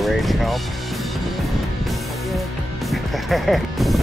range help?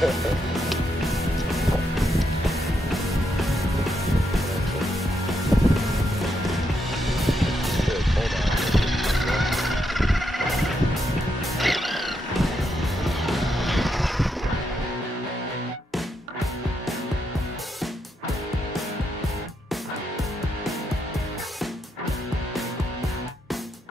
Ha ha ha.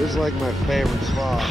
This is like my favorite spot.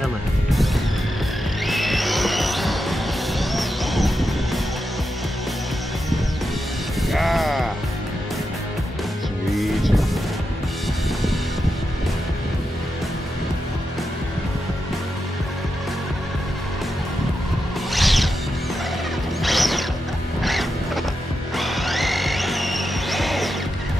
Really?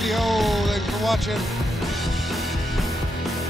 Video. Thanks for watching.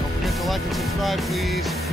Don't forget to like and subscribe, please.